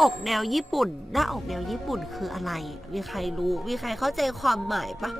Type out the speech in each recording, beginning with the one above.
อกแนวญี่ปุ่น หน้าอกแนวญี่ปุ่นคืออะไร มีใครรู้ มีใครเข้าใจความหมายปะ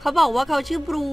เขาบอกว่าเขาชื่อบรู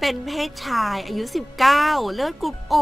เป็นเพศชายอายุ 19 เลือดกรุ๊ปโอ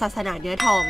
ศาสนาเนื้อทอง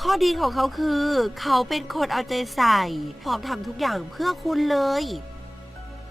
ข้อดีของเขาคือ เขาเป็นคนเอาใจใส่ พร้อมทำทุกอย่างเพื่อคุณเลย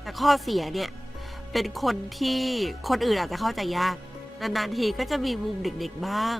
แต่ข้อเสียเนี่ย เป็นคนที่คนอื่นอาจจะเข้าใจยาก นานๆทีก็จะมีมุมเด็กๆบ้าง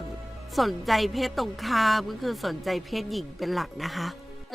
สนใจเพศตรงข้ามก็คือสนใจเพศหญิงเป็นหลักนะคะ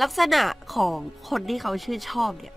ลักษณะของคนที่เขาชื่นชอบเนี่ย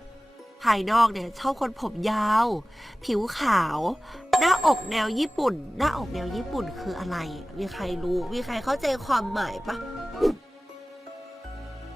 ภายนอกเนี่ยชอบคนผมยาว ผิวขาว หน้าอกแนวญี่ปุ่น หน้าอกแนวญี่ปุ่นคืออะไร มีใครรู้ มีใครเข้าใจความหมายปะ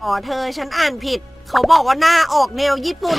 อ๋อเธอฉันอ่านผิด เขาบอกว่าหน้าออกแนวญี่ปุ่น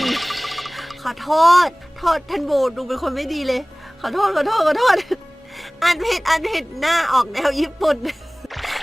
ขอโทษ โทษท่านโบดูเป็นคนไม่ดีเลย ขอโทษขอโทษขอโทษ อันผิดอันผิดหน้าออกแนวญี่ปุ่น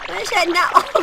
ไม่ใช่หน้าออก